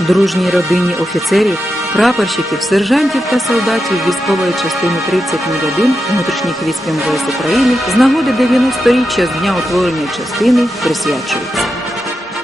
Дружній родині офіцерів, прапорщиків, сержантів та солдатів військової частини 3001 внутрішніх військ МВС України з нагоди 90-річчя з дня утворення частини присвячується.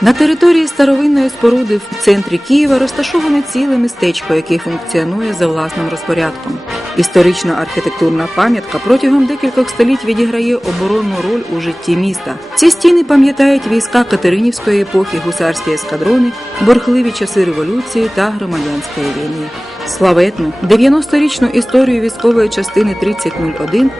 На території старовинної споруди в центрі Києва розташоване ціле містечко, яке функціонує за власним розпорядком. Історична архітектурна пам'ятка протягом декількох століть відіграє оборонну роль у житті міста. Ці стіни пам'ятають війська Катеринівської епохи, гусарські ескадрони, борхливі часи революції та громадянської війни. Славетну 90-річну історію військової частини 3001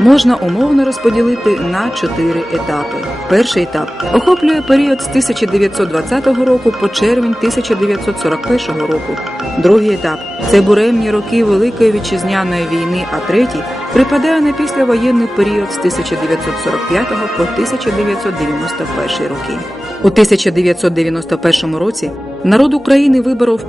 можна умовно розподілити на чотири етапи. Перший етап охоплює період з 1920 року по червень 1941 року. Другий етап це буремні роки Великої вітчизняної війни, а третій припадає на післявоєнний період з 1945 по 1991 роки. У 1991 році народ України виборов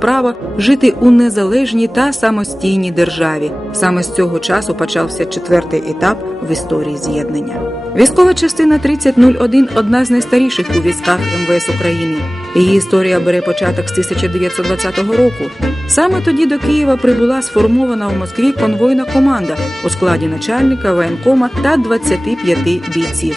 право жити у незалежній та самостійній державі. Саме з цього часу почався четвертий етап в історії з'єднання. Військова частина 3001 – одна з найстаріших у військах МВС України. Її історія бере початок з 1920 року. Саме тоді до Києва прибула сформована у Москві конвойна команда у складі начальника воєнкома та 25 бійців.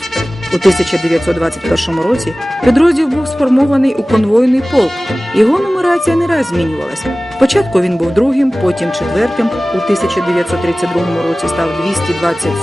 У 1921 році підрозділ був сформований у конвойний полк. Його нумерація не раз змінювалася. Спочатку він був другим, потім четвертим. У 1932 році став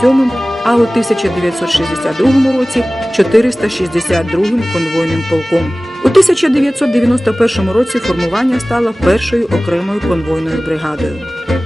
227-м, а у 1962 році 462-м конвойним полком. У 1991 році формування стало першою окремою конвойною бригадою.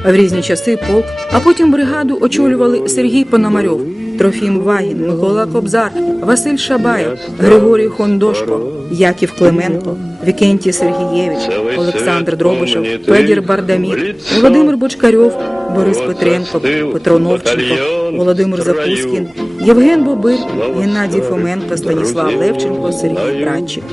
В різні часи полк, а потім бригаду очолювали Сергій Пономарьов, Трофім Вагін, Микола Кобзар, Василь Шабаєв, Григорій Хондошко, Яків Клименко, Вікентій Сергієвич, Олександр Дробишев, Федір Бардамір, Володимир Бочкарьов, Борис Петренко, Петро Новченко, Володимир Запускін, Євген Бобир, Геннадій Фоменко, Станіслав Левченко, Сергій Братчик.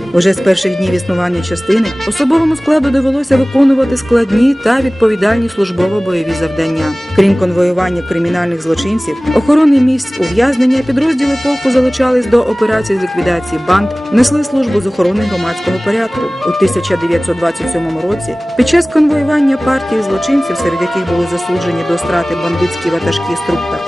Уже з перших днів існування частини особовому складу довелося виконувати складні та відповідальні службово-бойові завдання. Крім конвоювання кримінальних злочинців, охорони місць ув'язнення підрозділи полку залучались до операцій з ліквідації банд, несли службу з охорони громадського порядку. У 1927 році під час конвоювання партії злочинців, серед яких були засуджені до страти бандитські ватажки струк та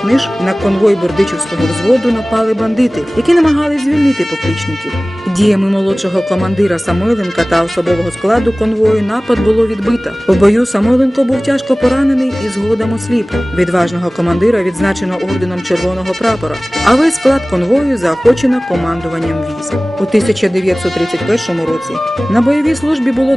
книж, на конвой Бердичівського взводу напали бандити, які намагались звільнити поплічників. Діями молодшого командира Самойленка та особового складу конвою напад було відбито. У бою Самойленко був тяжко поранений і згодом осліп. Відважного командира відзначено орденом червоного прапора, а весь склад конвою заохочено командуванням військ. У 1931 році на бойовій службі було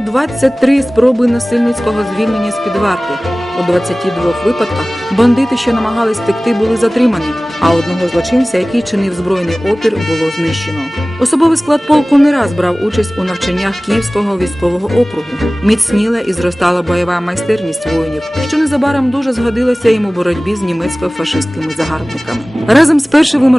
23 спроби насильницького звільнення з під варти. У 22 випадках бандити, що намагались втекти, були затримані, а одного злочинця, який чинив збройний опір, було знищено. Особовий склад полку не раз брав участь у навчаннях Київського військового округу. Міцніла і зростала бойова майстерність воїнів, що незабаром дуже згодилася їм у боротьбі з німецько-фашистськими загарбниками. Разом з першими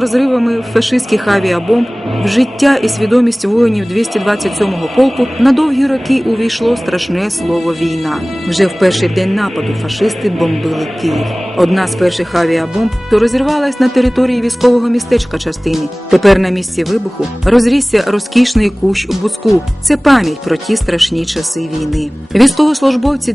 розривами фашистських авіабомб в життя і свідомість воїнів 227-го полку на довгі роки увійшло страшне слово війна. Вже в перший день нападу фашисти бомбили Київ. Одна з перших авіабомб то розірвалась на території військового містечка частини. Тепер на місці вибуху розрісся розкішний кущ у буску. Це пам'ять про ті страшні часи війни. Військовослужбовці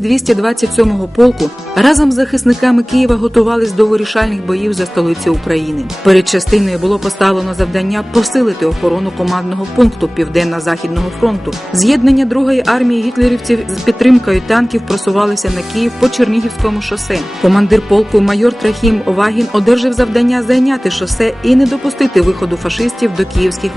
227-го полку разом з захисниками Києва готувались до вирішальних боїв за столицю України. Перед частиною було поставлено завдання посилити охорону командного пункту Південно-Західного фронту. З'єднання другої армії гітлерівців з підтримкою танків просувалися на Київ по Чернігівському шосе. Командир полку майор Трахім Овагін одержав завдання зайняти шосе і не допустити виходу фашистів до київських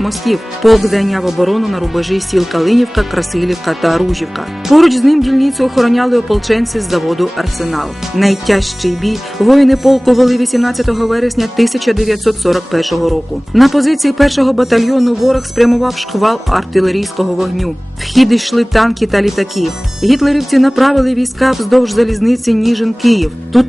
мостів. Полк зайняв оборону на рубежі сіл Калинівка, Красилівка та Ружівка. Поруч з ним дільницю охороняли ополченці з заводу Арсенал. Найтяжчий бій воїни полку вели 18 вересня 1941 року. На позиції першого батальйону ворог спрямував шквал артилерійського вогню. В хід йшли танки та літаки. Гітлерівці направили війська вздовж залізниці Ніжин Київ. Тут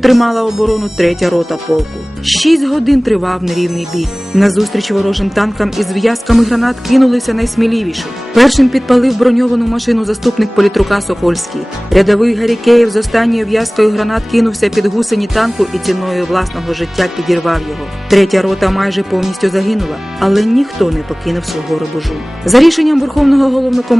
тримала оборону третя рота полку. Шість годин тривав нерівний бій. Назустріч ворожим танкам із зв'язками гранат кинулися найсміливіші. Першим підпалив броньовану машину заступник політрука Сокольський. Рядовий Гарікеєв з останньою в'язкою гранат кинувся під гусені танку і ціною власного життя підірвав його. Третя рота майже повністю загинула, але ніхто не покинув свого рубежу. За рішенням Верховного головнокомандування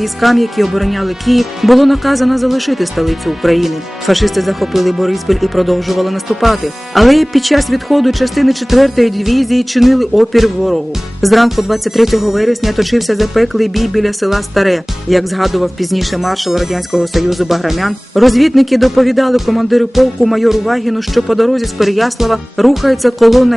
військам, які обороняли Київ, було наказано залишити столицю України. Фашисти захопили Бориспіль і продовжували наступати. Але під час відходу частини 4-ї дивізії чинили опір ворогу. Зранку 23 вересня точився запеклий бій біля села Старе. Як згадував пізніше маршал радянського союзу Баграмян, розвідники доповідали командиру полку майору Вагіну, що по дорозі з Переяслава рухається колона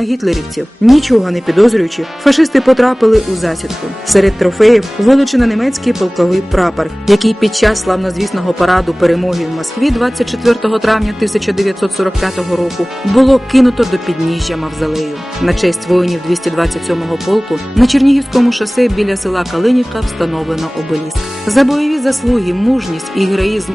гітлерівців. Нічого не підозрюючи, фашисти потрапили у засідку. Серед трофеїв вилучено німецький полковий прапор, який під час славнозвісного параду перемоги в Москві 24 травня 1945 року було кинуто до підніжжя мавзолею. На честь воїнів 227-го полку на Чернігівському шосе біля села Калинівка встановлено обеліск. За бойові заслуги, мужність і героїзм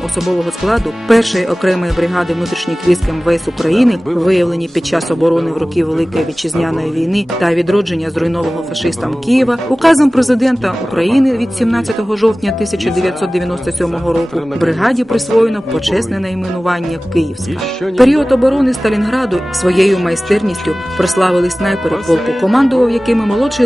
особового складу першої окремої бригади внутрішніх військ МВС України, виявлені під час оборони в роки Великої вітчизняної війни та відродження зруйнованого фашистам Києва, указом президента України від 17 жовтня 1997 року бригаді присвоєно почесне найменування Київська. Період оборони Сталінграду своєю майстерністю прославили снайпери полку, командував якими молодший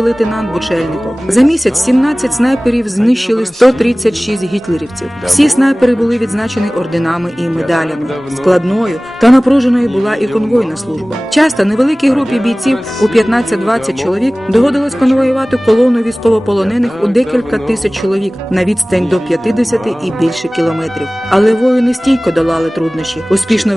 лейтенант Бучельников. За місяць 17 снайперів знищили 136 гітлерівців. Всі снайпери були відзначені орденами і медалями. Складною та напруженою була і конвойна служба. Часто невеликій групі бійців у 15-20 чоловік доводилось конвоювати колону військовополонених у декілька тисяч чоловік на відстань до 50 і більше кілометрів. Але воїни стійко долали труднощі, успішно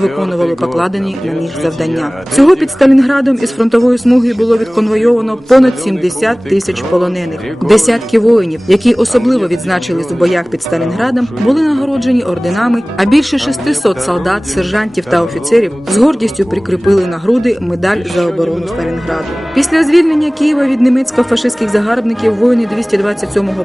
виконували покладені на них завдання. Всього під Сталінградом із фронтової смуги було відконвойовано понад 70 тисяч полонених. Десятки воїнів, які особливо відзначились у боях під Сталінградом, були нагороджені орденами, а більше 600 солдат, сержантів та офіцерів з гордістю прикріпили на груди медаль за оборону Сталінграду. Після звільнення Києва від німецько-фашистських загарбників воїни 227-го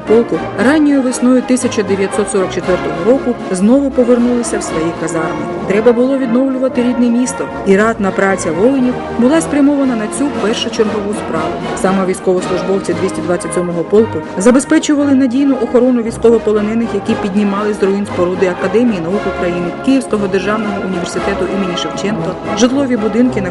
полку ранньою весною 1944 року знову повернулися в свої казарми. Треба було відновлювати рідне місто, і ратна праця воїнів була спрямована на цю першочергову справу. Саме військовослужбовці 227-го полку забезпечували надійну охорону військовополонених, які піднімали з руїн споруди Академії наук України, Київського державного університету імені Шевченка, житлові будинки на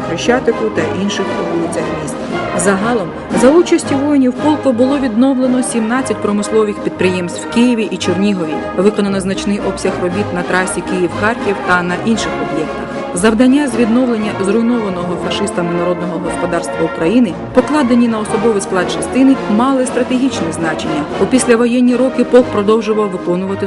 Хрещатику та інших вулицях міста. Загалом, за участі воїнів полку було відновлено 17 промислових підприємств в Києві і Чернігові. Виконано значний обсяг робіт на трасі Київ-Харків та на інших об'єктах. Завдання з відновлення зруйнованого фашистами народного господарства України, покладені на особовий склад частини, мали стратегічне значення. У післявоєнні роки полк продовжував виконувати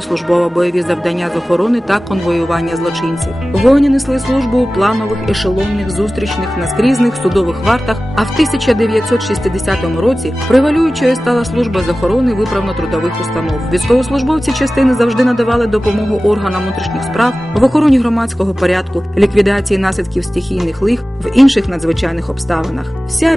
службово-бойові завдання з охорони та конвоювання злочинців. Воїни несли службу у планових ешелонних зустрічних наскрізних судових вартах. А в 1960 році превалюючою стала служба з охорони виправно-трудових установ. Військовослужбовці частини завжди надавали допомогу органам внутрішніх справ в охороні громадського порядку, ліквідації наслідків стихійних лих в інших надзвичайних обставинах. Вся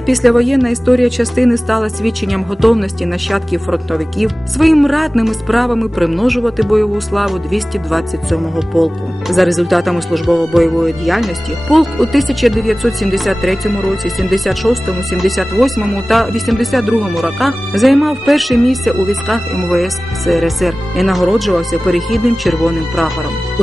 післявоєнна історія частини стала свідченням готовності нащадків фронтовиків своїми ратними справами примножувати бойову славу 227-го полку. За результатами службово-бойової діяльності полк у 1973 році, 76, 78 та 82 роках займав перше місце у військах МВС СРСР і нагороджувався перехідним червоним прапором. У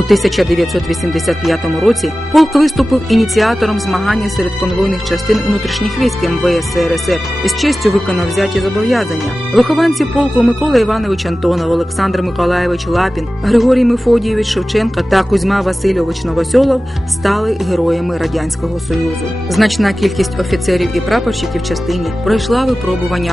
1985 році полк виступив ініціатором змагання серед конвойних частин внутрішніх військ МВС СРСР і з честю виконав взяті зобов'язання. Вихованці полку Микола Іванович Антонов, Олександр Миколаєвич Лапін, Григорій Мефодійович Шевченка та Кузьма Васильович Новосьолов стали героями радянського союзу. Значна кількість офіцерів і прапорщиків частині пройшла випробування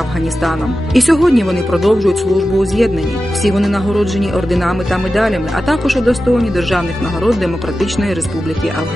Афганістаном. І сьогодні вони продовжують службу у з'єднанні. Всі вони нагороджені орденами та медалями, а також удостоєні державних нагород Демократичної Республіки Афганістан.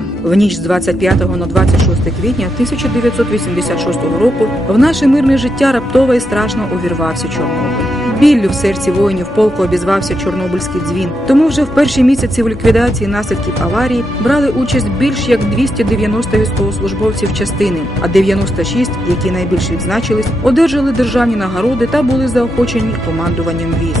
В ніч з 25 на 26 квітня 1986 року в наше мирне життя раптово і страшно увірвався Чорнобиль. Біллю в серці воїнів полку обізвався Чорнобильський дзвін. Тому вже в перші місяці в ліквідації наслідків аварії брали участь більш як 290 військовослужбовців частини, а 96, які найбільш відзначились, одержали державні нагороди та були заохочені командуванням військ.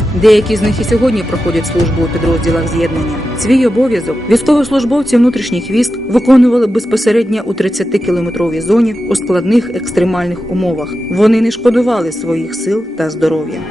Деякі з них і сьогодні проходять службу у підрозділах з'єднання. Свій обов'язок військовослужбовці внутрішніх військ виконували безпосередньо у 30-кілометровій зоні у складних екстремальних умовах. Вони не шкодували своїх сил та здоров'я.